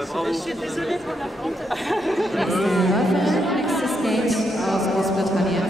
Je suis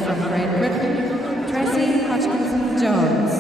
from Great Britain, Tracey Hodgkinson-Jones.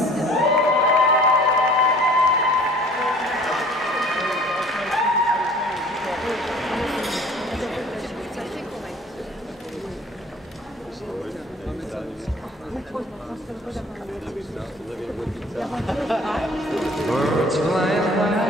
Birds flying high.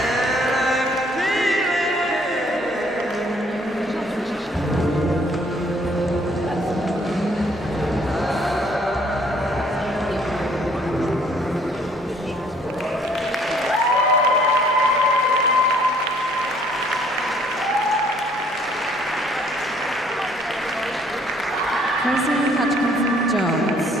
Tracey Hodgkinson-Jones.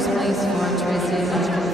first place for Tracy Edgerton.